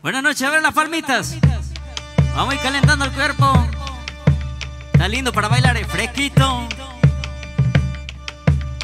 Buenas noches, a ver las palmitas. Vamos a ir calentando el cuerpo. Está lindo para bailar, es fresquito.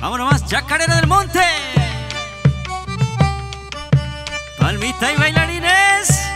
Vámonos más, chacarera del monte. Palmita y bailarines.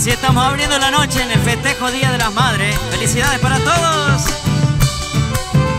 Así estamos abriendo la noche en el festejo Día de las Madres. Felicidades para todos.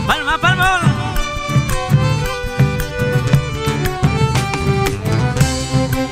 Palma, palma.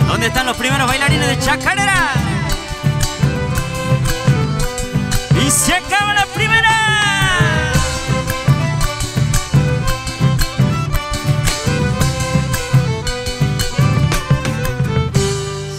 ¿Dónde están los primeros bailarines de chacarera? Y se acaba la primera.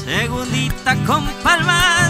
Segundita con palmas.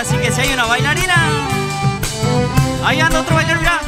Así que si hay una bailarina. Ahí anda otro bailarín, mira.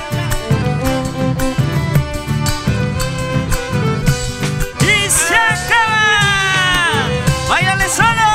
¡Y se acaba! ¡Báilale solo!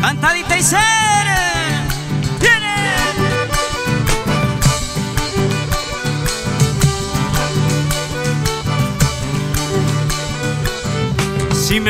Cantadita y ser.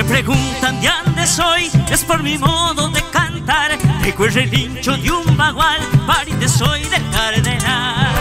Preguntan de dónde soy, es por mi modo de cantar. Recuerdo el hincho de un bagual, pariente soy del cardenal.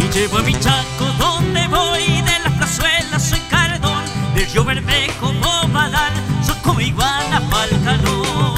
Y llevo a mi chaco donde voy, de la plazuela soy cardón, del río Bermejo, Bobadal, soy como iguana pa'l calor.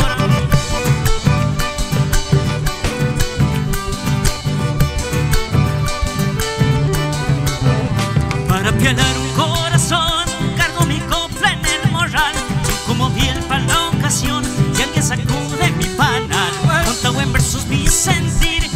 Apialar un corazón, cargo mi copla en el morral. Como miel para la ocasión, y alguien sacude mi panal. Contado en versos mi sentir,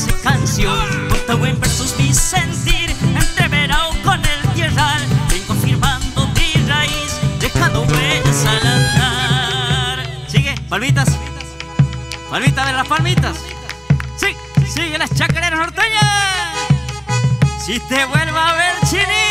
hace canción. Contado en versos mi sentir Entreverado con el tierral. Vengo firmando mi raíz Dejando huellas al andar. Sigue, palmitas. Palmitas de las palmitas. Sí, sigue las chacareras norteñas. Si te vuelvo a ver chinita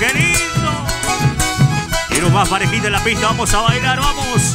lindo. Quiero más parejita en la pista, vamos a bailar, vamos.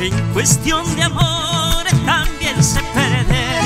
En cuestión de amor también sé perder,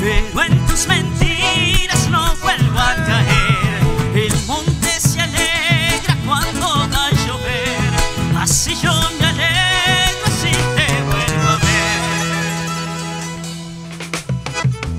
pero en tus mentiras no vuelvo a caer. El monte se alegra cuando va a llover, así yo me alegro si te vuelvo a ver.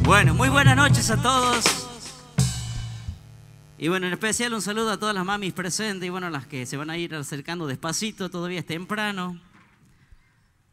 Bueno, muy buenas noches a todos. Y bueno, en especial un saludo a todas las mamis presentes y bueno, las que se van a ir acercando despacito, todavía es temprano.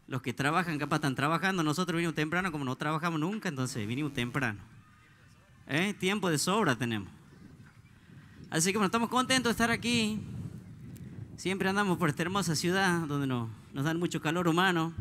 Los que trabajan, capaz están trabajando. Nosotros vinimos temprano, como no trabajamos nunca, entonces vinimos temprano. ¿Eh? Tiempo de sobra tenemos. Así que bueno, estamos contentos de estar aquí. Siempre andamos por esta hermosa ciudad donde nos, nos dan mucho calor humano.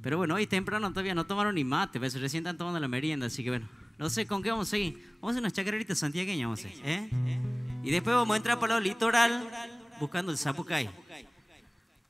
Pero bueno, hoy temprano todavía no tomaron ni mate, pero recién están tomando la merienda, así que bueno, no sé con qué vamos a seguir. Vamos a hacer unas chacareritas santiagueñas, vamos a hacer, ¿eh? Y después vamos a entrar para el litoral buscando el zapucay.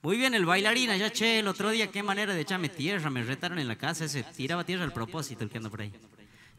Muy bien, el bailarín allá, che, el otro día, qué manera de echarme tierra, me retaron en la casa, ese tiraba tierra al propósito el que anda por ahí.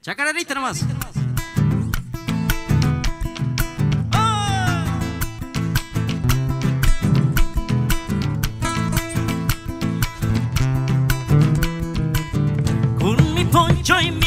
Chacarerita nomás. Con mi poncho y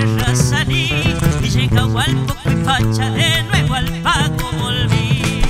tierra salí y poco y facha de nuevo al pago volví.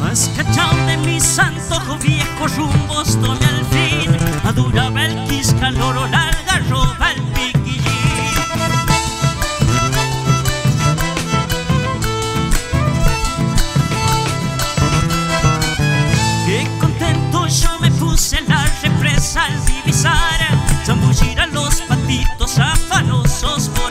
Más cachao de mis antojos viejos rumbos tomé al fin Maduraba el quisca, el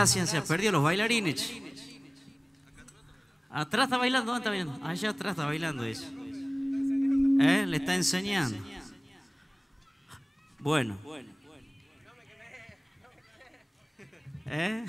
gracias. Se ha perdido los bailarines. Atrás está bailando, ¿dónde está bailando? Allá atrás está bailando eso. ¿Eh? Le está enseñando. Bueno. ¿Eh?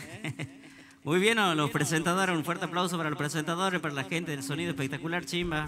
Muy bien, los presentadores. Un fuerte aplauso para los presentadores, para la gente del sonido espectacular, chimba.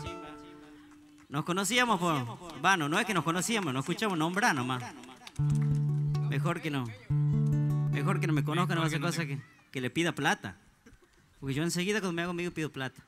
Nos conocíamos. Bueno, no es que nos conocíamos, nos escuchamos nombrar nomás. Mejor que no. Mejor que no me conozcan, no hacer cosa que, que le pida plata. Porque yo enseguida cuando me hago amigo pido plata.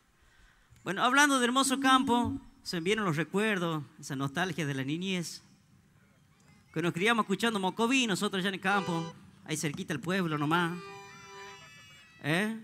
Bueno, hablando de hermoso campo, se enviaron los recuerdos, esa nostalgia de la niñez. Que nos criamos escuchando Mocoví, nosotros ya en el campo, ahí cerquita el pueblo nomás. ¿Eh?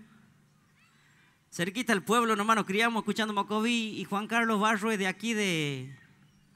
Cerquita el pueblo nomás nos criamos escuchando Mocoví y Juan Carlos Barro es de aquí de,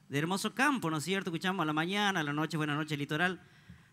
de Hermoso Campo, ¿no es cierto? Escuchamos a la mañana, a la noche, buena noche, litoral.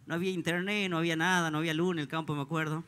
No había internet, no había nada, no había luz en el campo, me acuerdo.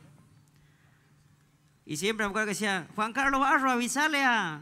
Y siempre me acuerdo que decía, Juan Carlos Barro, avísale a,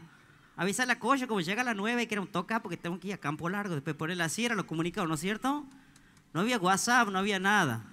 avísale a como llega a las 9 que era un toca porque tengo que ir a campo largo, después poner la sierra, los comunicados, ¿no es cierto? No había WhatsApp, no había nada.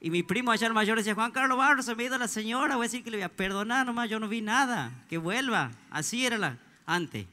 Y mi primo allá el mayor decía, Juan Carlos Barro, se me ha ido la señora, voy a decir que le voy a perdonar nomás, yo no vi nada, que vuelva. Así era la antes.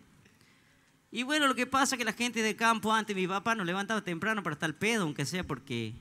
Y bueno, lo que pasa es que la gente de campo antes, mi papá nos levantaba temprano para estar pedo, aunque sea porque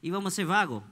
íbamos a ser vagos.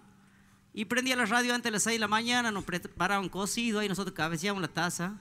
Y prendía la radio antes de las 6 de la mañana, nos preparaban cocido, ahí nosotros cabeceábamos la taza.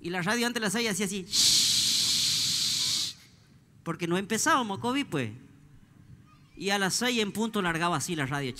Y la radio antes de las 6 hacía así. Porque no empezábamos COVID, pues. Y a las 6 en punto largaba así la radio.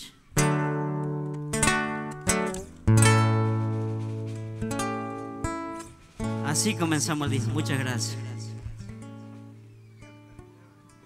Así comenzamos el disco. Muchas gracias.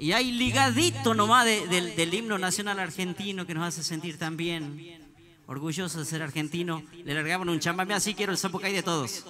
Y hay ligadito nomás de- del, himno nacional argentino que nos hace sentir tan bien. Orgulloso de ser argentino. Le largaban un chamamé así, quiero el sapo de todos.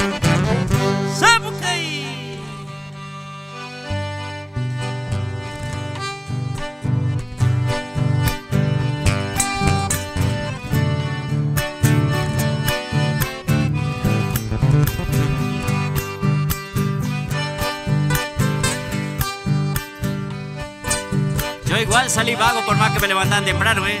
Salí vago por más que me levantan temprano, ¿eh?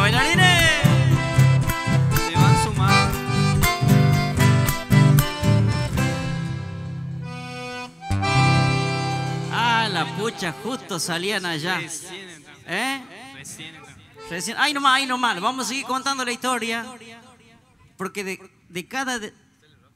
los bailarines se van sumando. Ah, la pucha, justo salían allá. ¿Eh? Recién. Ahí nomás, ahí nomás. Vamos a seguir contando la historia. Porque de, cada.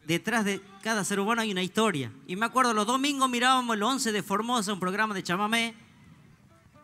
Detrás de cada ser humano hay una historia. Y me acuerdo, los domingos mirábamos el 11 de Formosa, un programa de chamamé,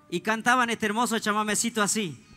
y cantaban este hermoso chamamecito así.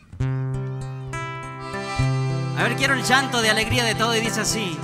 A ver, quiero el llanto de alegría de todo y dice así.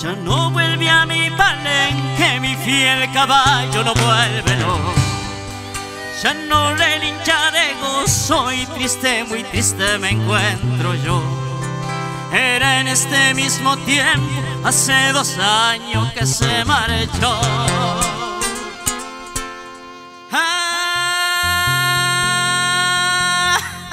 Ya no vuelve a mi palenque, mi fiel caballo no vuelve, no. Ya no le hincha de gozo y triste, muy triste me encuentro yo. Era en este mismo tiempo, hace dos años que se marchó.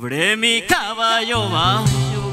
Pobre mi caballo bajo,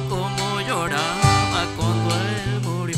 como lloraba cuando él murió.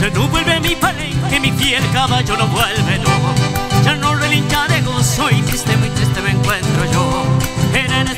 Ya no vuelve mi palenque, mi fiel caballo no vuelve, no. Ya no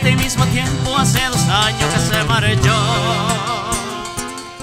este mismo tiempo, hace dos años que se marchó.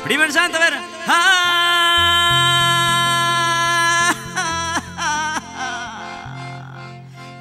Primer santo, a ver. Ah,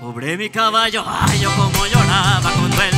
Pobre mi caballo, ay, yo como lloraba cuando él.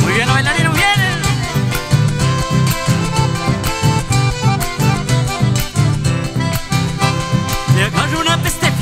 Muy bien, los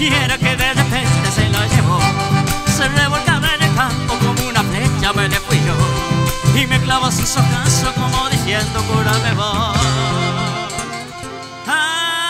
fiera que de repente se la llevó. Se revolcaba en el campo como una flecha, me le fui yo. Y me clava sus ojazos como diciendo, cúrame vos. Ah.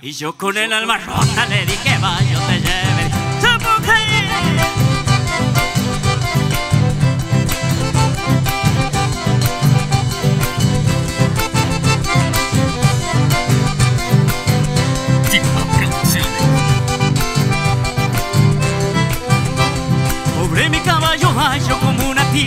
Y yo con el alma rota le dije, va, yo te lleve.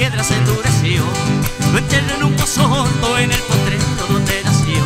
Piedra se endureció. Lo enterré en un pozo hondo en el potrero donde nació.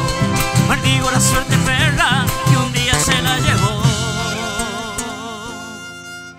Maldigo la suerte perra que un día se la llevó.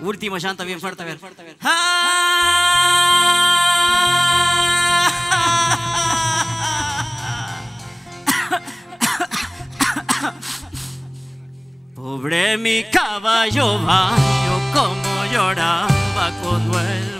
Último llanto bien fuerte, a ver. Pobre mi caballo bayo, como lloraba cuando él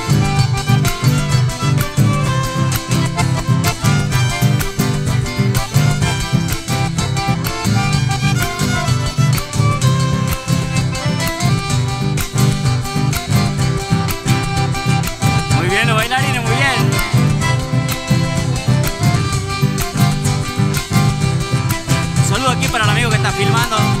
está filmando.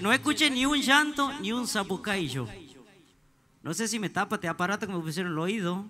No escuché ni un llanto ni un zapucaillo. No sé si me tapa este aparato que me pusieron el oído.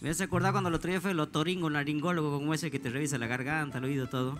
Me hace acordar cuando lo traía fue el otoringo, el laringólogo, como ese que te revisa la garganta, el oído, todo.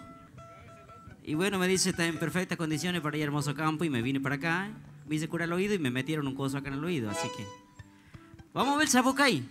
Y bueno, me dice, está en perfectas condiciones para ir a Hermoso Campo y me vine para acá. Me hice curar el oído y me metieron un coso acá en el oído, así que... Vamos a ver el Zapucay.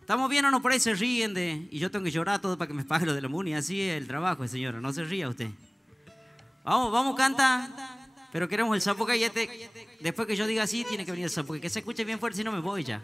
Estamos bien o no, por ahí se ríen de... Y yo tengo que llorar todo para que me pague lo de la MUNI. Así es el trabajo, señora, no se ría usted. Vamos, vamos, canta. Pero queremos el. Este, después que yo diga así, tiene que venir el Zapucay. Que se escuche bien fuerte, si no me voy ya.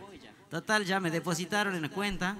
Total, ya me depositaron en la cuenta.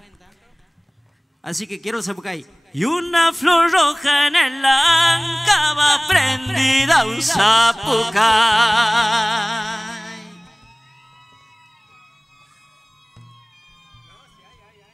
Así que quiero el Zapucay. Y una flor roja en el va prendida un Zapucay.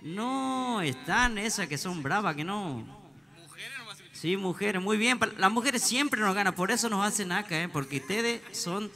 No, están esas que son bravas, que no. Sí, mujeres, muy bien. Las mujeres siempre nos ganan, por eso nos hacen acá, ¿eh? porque ustedes son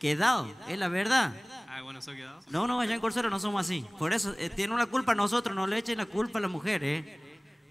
quedados, es la verdad. Ah, bueno, ¿soy quedado? No, no, allá en Corsero no somos así. Por eso eh, tienen la culpa nosotros, no le echen la culpa a la mujer, ¿eh?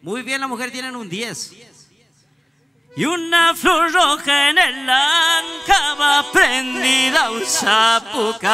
Muy bien, las mujeres tienen un 10. Y una flor roja en el anca va prendida un zapucay.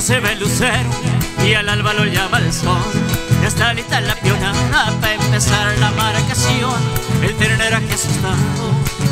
Se ve el lucero y al alba lo llama el sol. Ya está lista la pionada para empezar la marcación. El ternero que asustado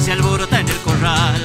se alborota en el corral.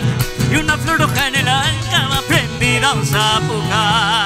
Y una flor roja en el alcaba prendida a un zapucar.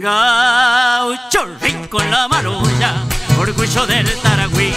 Gaucho rico en la marolla, orgullo del Taragüí,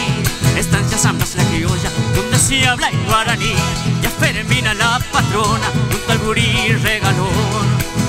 estancia Zambas la criolla, donde se habla en guaraní, ya Fermina la patrona, junto al gurí regalón,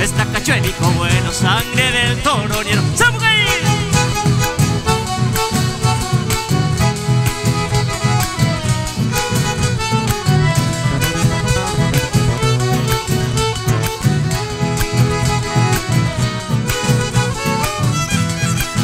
está cachuelico bueno, sangre del toronero. ¡Zapucay!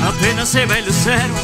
Apenas se ve el lucero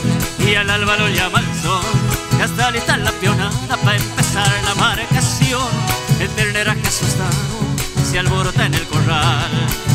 y al alba lo llama el sol. Ya está lista la pionada para empezar la marcación. El terneraje asustado se alborota en el corral.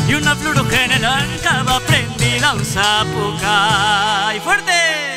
Y una flor roja en el arca va prendida a un zapucay. ¡Fuerte!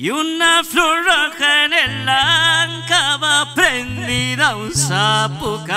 Y una flor roja en el anca va prendida a un zapucay.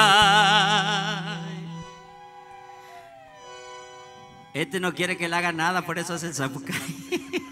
Este no quiere que le haga nada, por eso hace el zapucay.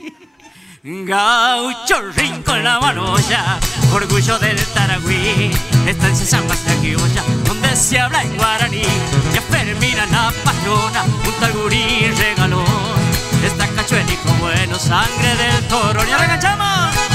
Gaucho rincón en la manoya, orgullo del Taragüí, estancia de Aquioya, donde se habla en guaraní, ya Fermina la patrona, junto al gurí regalón, está cachuelico bueno, sangre del toro, ¡y arrancamos!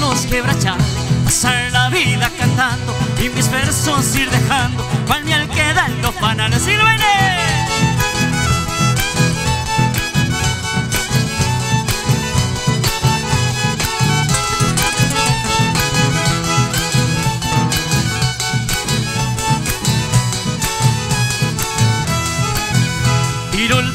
Los quebrachales pasar la vida cantando y mis versos ir dejando. Cual miel queda en los panales y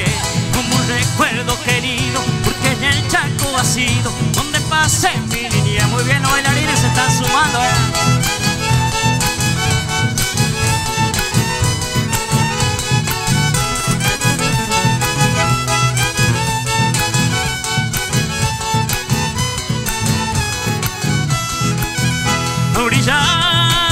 como un recuerdo querido, porque en el Chaco ha sido donde pasé mi niñez. Muy bien, los bailarines se están sumando.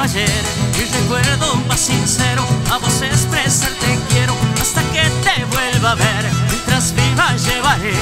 Ayer. Mi recuerdo más sincero a vos expresa el te quiero hasta que te vuelva a ver. Mientras viva llevaré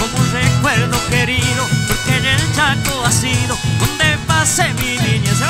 como un recuerdo querido porque en el Chaco ha sido donde pasé mi niñez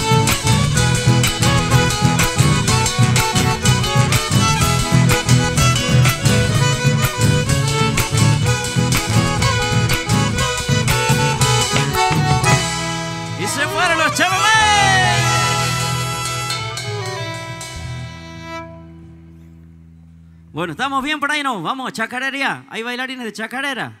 Bueno, ¿estamos bien por ahí no? Vamos, chacarería. ¿Hay bailarines de chacarera?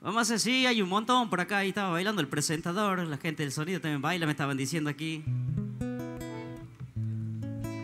Vamos a hacer, sí, hay un montón por acá. Ahí estaba bailando el presentador, la gente del sonido también baila, me estaban diciendo aquí.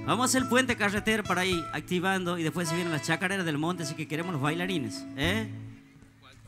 Vamos a hacer el puente carretero para ahí activando y después se vienen las chacareras del monte, así que queremos los bailarines. ¿eh?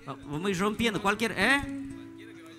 Va- Vamos a ir rompiendo, cualquier, ¿eh?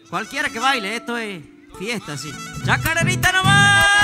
Cualquiera que baile, esto es fiesta, sí. ¡Chacarerita nomás!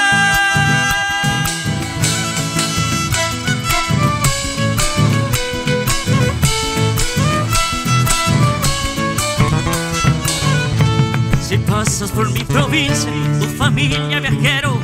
Si pasas por mi provincia, tu familia viajero,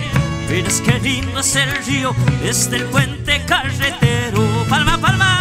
verás qué lindo es el río, este el puente carretero. Palma, palma.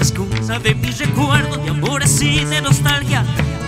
Es cuna de mis recuerdos, de amores y de nostalgia,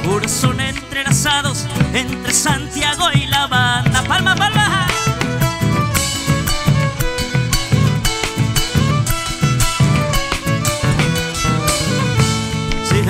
corazón entrelazados entre Santiago y La Habana. Palma, palma.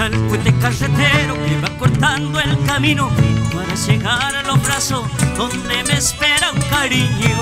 Puente carretero que va cortando el camino para llegar a los brazos donde me espera un cariño.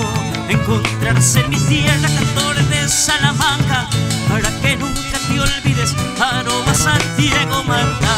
Encontrarse en mi tierra, cantores de Salamanca, para que nunca te olvides, aroma Santiago Manta.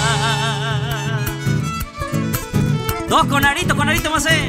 Dos con arito, con arito más. eh.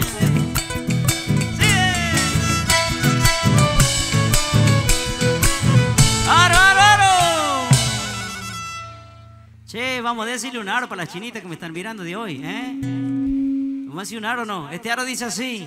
Che, vamos a decirle un aro para las chinitas que me están mirando de hoy, ¿eh? ¿Vamos a decir un aro no? Este aro dice así.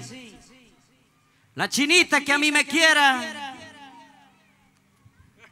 La chinita que a mí me quiera,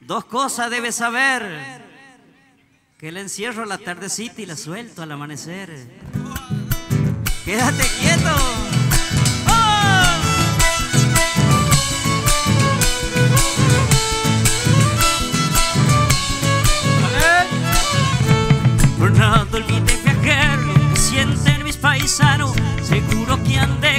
dos cosas debe saber. Que la encierro a la tardecita y la suelto al amanecer. Quédate quieto.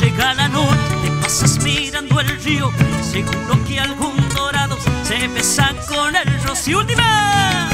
Llega la noche te pasas mirando el río, seguro que algún dorado se besa con el rocío. Última.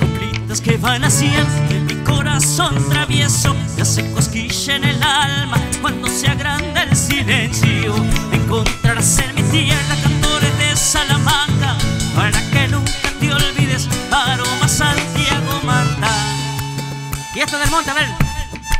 Complitas que van haciendo mi corazón travieso te hace cosquilla en el alma cuando se agranda el silencio. Encontrarás en mi tierra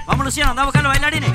Vamos Luciano, anda a buscar los bailarines.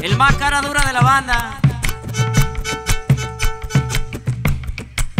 El más cara dura de la banda.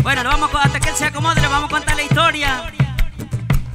Bueno, le vamos hasta que él se acomode, le vamos a contar la historia.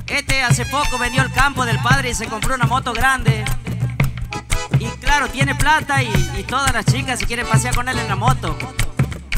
Este hace poco vendió el campo del padre y se compró una moto grande. Y claro, tiene plata y, todas las chicas se quieren pasear con él en la moto.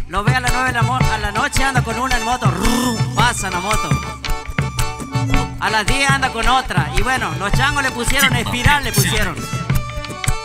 Lo ve a las 9 de la, a la noche, anda con una en moto, pasa en la moto. A las 10 anda con otra. Y bueno, los changos le pusieron espiral, le pusieron.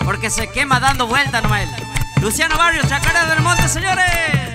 Porque se quema dando vueltas él. Luciano Barrios, Chacara del Monte, señores.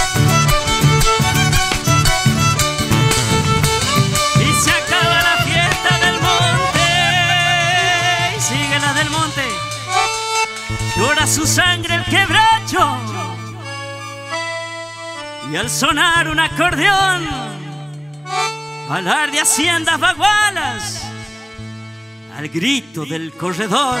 Grito del corredor,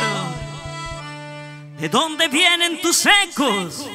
¿de dónde vienen tus ecos?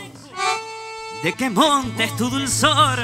¿De qué monte es tu dulzor?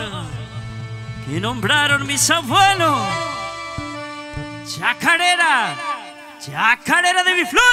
Que nombraron mis abuelos, chacarera, chacarera de mi flor.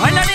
¡Bailarines,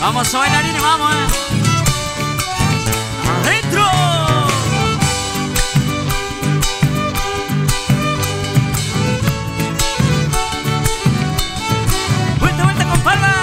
Vamos, bailarines, vamos. eh. Adentro. Vuelta, vuelta con palma.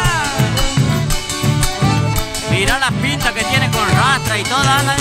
Mira las pintas que tiene con rastra y toda. anda,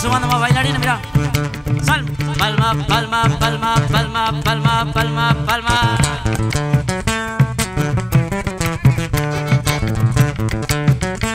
sumando más bailarines, mira. Sal, palma, palma, palma, palma, palma, palma, palma.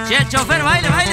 El chofer baile, baile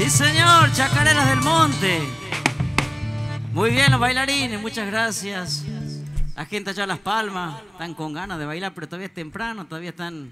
Sí, señor, Chacareras del Monte. Muy bien, los bailarines, muchas gracias. La gente allá las palmas, están con ganas de bailar, pero todavía es temprano, todavía están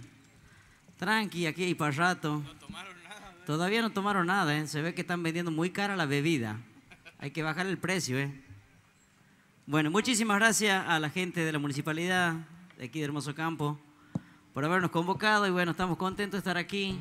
tranqui aquí y para rato. Todavía no tomaron nada, ¿eh? se ve que están vendiendo muy cara la bebida. Hay que bajar el precio, ¿eh? Bueno, muchísimas gracias a la gente de la municipalidad de aquí de Hermoso Campo por habernos convocado y bueno, estamos contentos de estar aquí.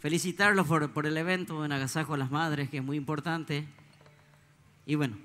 Felicitarlos por, por el evento en Agasajo a las Madres, que es muy importante. Y bueno,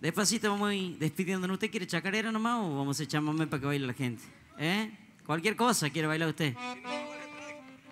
despacito vamos despidiéndonos. ¿Usted quiere chacarera nomás o vamos a echar mamé para que baile la gente? ¿Eh? Cualquier cosa quiere bailar usted.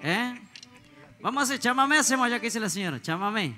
¿Eh? Vamos a hacer chamamé, hacemos ya que dice la señora. Chamamé.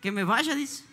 Que me vaya, dice.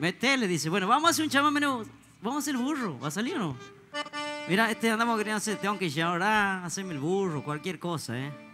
Metele, dice. Bueno, vamos a hacer un chamamé. no, Vamos a hacer el burro. ¿Va a salir o no? Mira, este andamos queriendo hacer. Tengo que llorar, hacerme el burro, cualquier cosa, ¿eh?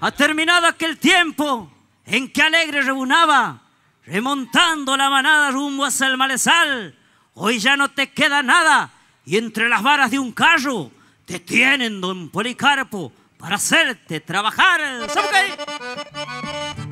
Ha terminado aquel tiempo en que alegre rebunaba, remontando la manada rumbo hacia el malezal. Hoy ya no te queda nada y entre las varas de un carro te tienen, don Policarpo, para hacerte trabajar. ¿Sabe qué?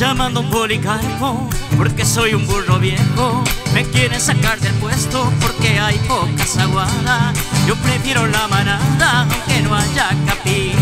Me llaman Don Policarpo porque soy un burro viejo. Me quieren sacar del puesto porque hay pocas aguadas. Yo prefiero la manada aunque no haya capí.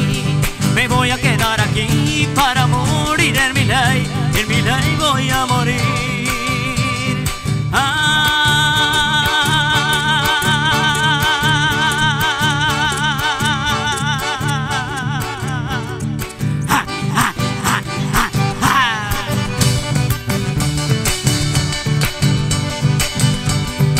Me voy a quedar aquí para morir en mi ley, en mi ley voy a morir.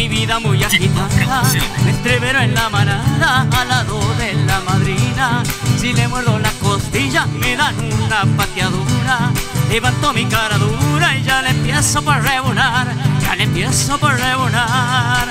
Mi vida muy agitada. Me entrevero en la manada al lado de la madrina. Si le muerdo la costilla, me dan una pateadura. Levanto mi cara dura y ya le empiezo por rebonar. Ya le empiezo por rebonar.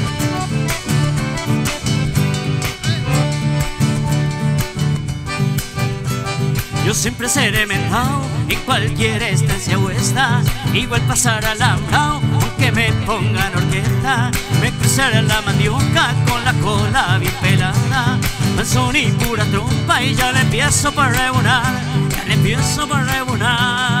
Siempre seré mentao en cualquier estancia o esta Igual pasar al alambrado aunque me pongan orquesta Me cruzaré la mandioca con la cola bien pelada Manzón y pura trompa y ya le empiezo por rebonar Ya le empiezo por rebonar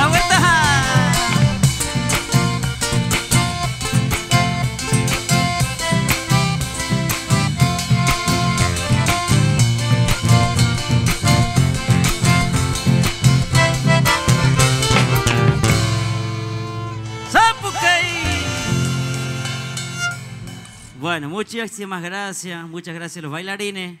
Bueno, muchísimas gracias, muchas gracias a los bailarines.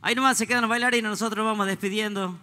Ahí nomás se quedan los bailarines, nosotros vamos despidiendo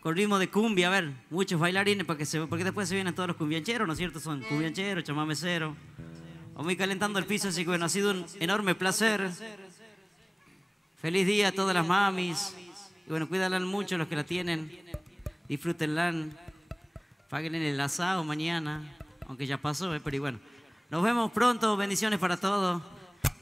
con ritmo de cumbia, a ver, muchos bailarines para que se, porque después se vienen todos los cumbiancheros, ¿no es cierto? Son cumbiancheros, chamameceros. Vamos calentando el piso, así que bueno, ha sido un enorme placer. Feliz día a todas las mamis. Y bueno, cuídala mucho los que la tienen. Disfrútenla. Paguen el asado mañana, aunque ya pasó, ¿eh? pero bueno. Nos vemos pronto, bendiciones para todos.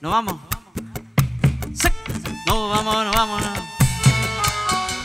Nos vamos. Nos vamos, nos vamos.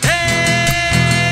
¡Eh!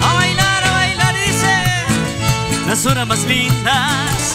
A bailar, a bailar, dice. Las horas más lindas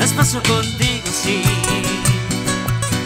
las paso contigo, sí.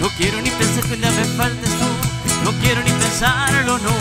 No quiero ni pensar que un día me faltes tú. No quiero ni pensarlo, no.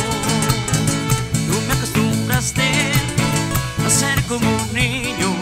Tú me acostumbraste a ser como un niño.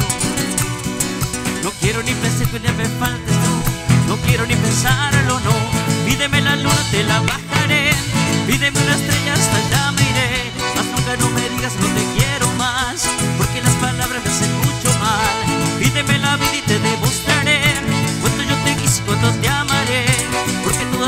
No quiero ni pensar que un día me faltes tú. No quiero ni pensarlo, no. Pídeme la luna, te la bajaré. Pídeme una estrella, hasta allá me iré. Mas nunca no me digas no te quiero más.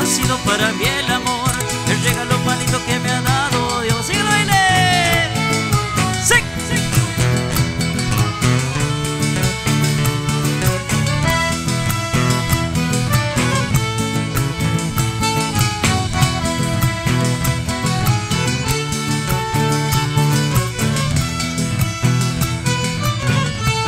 Has sido para mí el amor. El regalo más lindo que me ha dado Dios. ¡Sigue baile! ¡Sí! ¡Sí!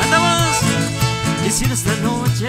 Andamos quisiera esta noche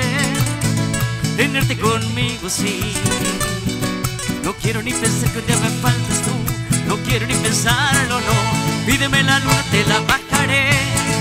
tenerte conmigo, sí. No quiero ni pensar que un día me faltes tú. No quiero ni pensarlo, no. Pídeme la luna, te la bajaré.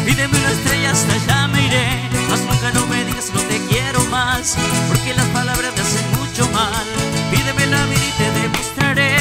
Pídeme una estrella, hasta allá me iré. Mas nunca no me digas no te quiero más. Porque las palabras me hacen mucho mal. Pídeme la vida y te demostraré.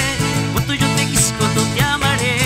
Cuánto yo te quise, cuánto te amaré.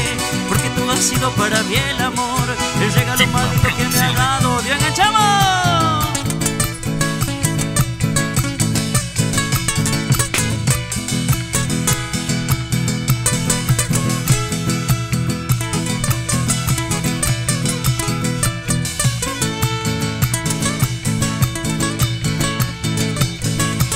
Porque tú has sido para mí el amor. El regalo más lindo que me ha dado. ¡Dios, enganchamos!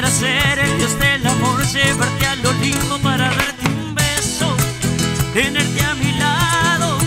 Quisiera ser el Dios del amor, llevarte a lo para darte un beso, tenerte a mi lado,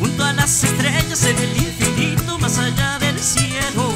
junto a las estrellas en el infinito, más allá del cielo.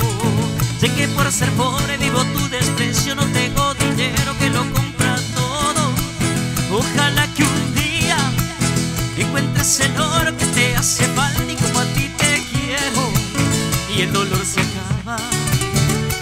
Sé que por ser pobre vivo tu desprecio, no tengo dinero que lo compra todo. Ojalá que un día encuentres el oro que te hace falta y como a ti te quiero y el dolor se acaba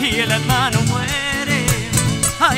y el alma no.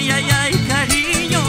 Ay, ay, ay, cariño,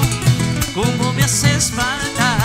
cómo me haces falta.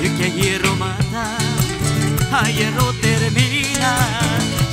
El que a hierro mata, a hierro termina.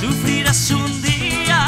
Sufrirás un día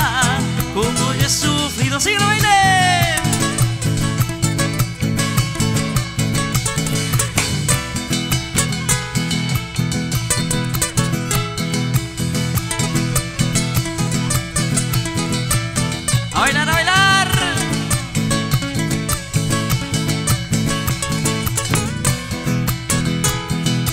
como yo he sufrido. ¡Sigue el baile!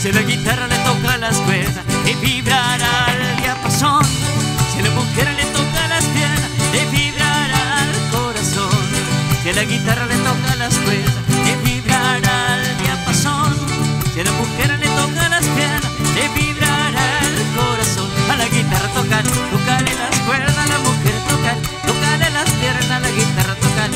Si la guitarra le toca las cuerdas y vibrará.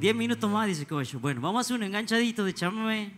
10 minutos más, dice Coach. Bueno, vamos a hacer un enganchadito de chamamé.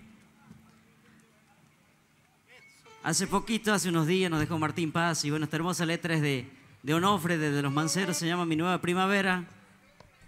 Hace poquito, hace unos días, nos dejó Martín Paz y bueno, esta hermosa letra es de, de Onofre, de, Los Manceros, se llama Mi Nueva Primavera.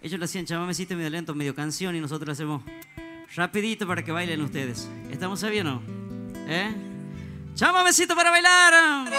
Ellos lo hacían chamamecito medio lento, medio canción y nosotros lo hacemos rapidito para que bailen ustedes. ¿Estamos ahí o no? ¿Eh? ¡Chamamecito para bailar!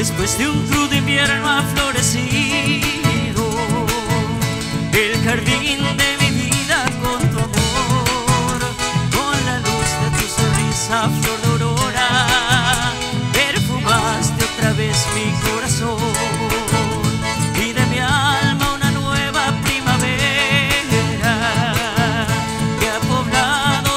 después de un crudo invierno ha florecido. El jardín de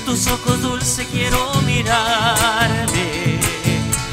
tus ojos dulce quiero mirarme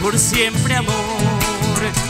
por siempre amor,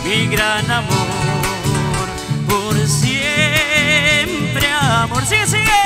mi gran amor, por siempre amor. Sigue, sigue.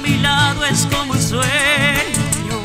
mi lado es como un sueño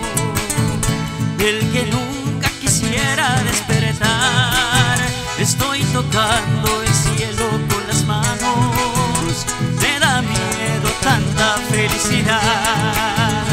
del que nunca quisiera despertar. Estoy tocando el cielo con las manos, me da miedo tanta felicidad.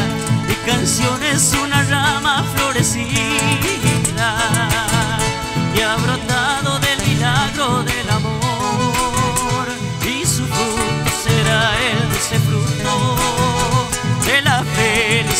Mi canción es una rama florecida.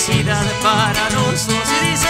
Felicidad para los dos. Y dice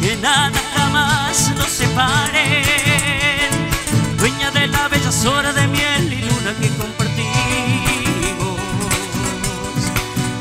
que nada jamás los separe. Dueña de la bella horas de miel y luna que compartimos.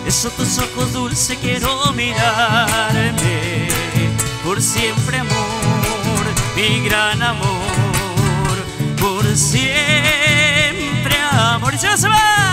Esos tus ojos dulces quiero mirarme. Por siempre amor, mi gran amor. Por siempre amor. Y se va,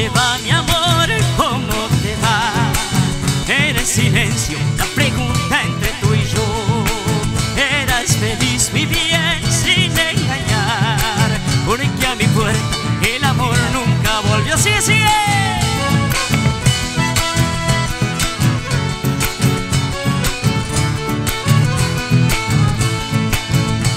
te va, mi amor? ¿Cómo te va? En el silencio, la pregunta entre tú y yo. ¿Eras feliz, mi sin engañar? Porque a mi puerta el amor nunca volvió. ¡Sigue, sigue!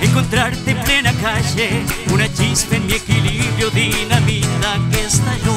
Encontrarte en plena calle. Una chispa en mi equilibrio, dinamita que estalló.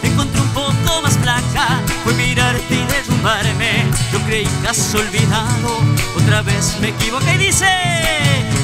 Te encontré un poco más flaca, fue mirarte y derrumbarme. Yo creí que has olvidado, otra vez me equivoqué y dice: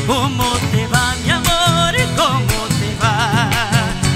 ¿Cómo te va, mi amor? ¿Cómo te va?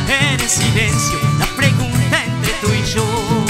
En el silencio, la pregunta entre tú y yo.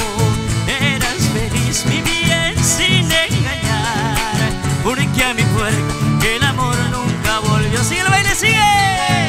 Sigue.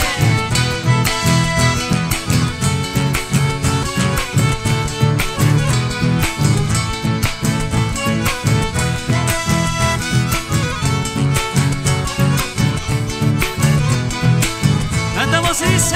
Cantamos y dice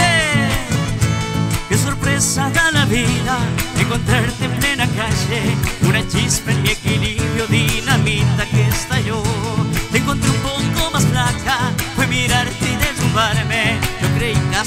Qué sorpresa da la vida encontrarte en plena calle. Una chispa en mi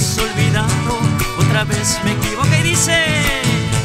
has olvidado, otra vez me equivoqué y dice: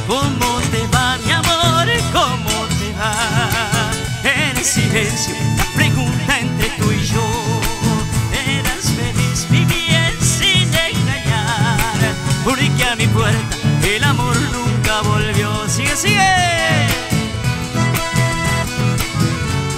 ¿Cómo te va, mi amor? ¿Cómo te va? En el silencio, la pregunta entre tú y yo. Eras feliz, mi bien, sin engañar. Porque a mi puerta el amor nunca volvió. Sigue, sigue.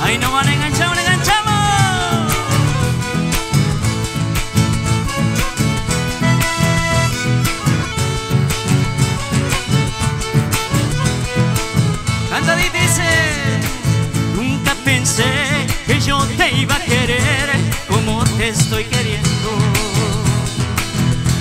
Ahí no van, enganchamos, enganchamos. Estoy queriendo.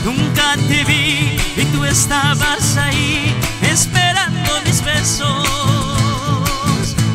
Nunca te vi y tú estabas ahí esperando mis besos.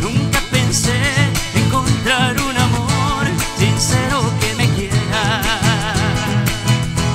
Nunca pensé encontrar un amor sincero que me quiera.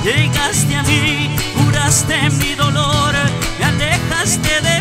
Llegaste a mí, curaste mi dolor, me alejaste de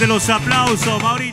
Fuerte, los aplausos, Maurito.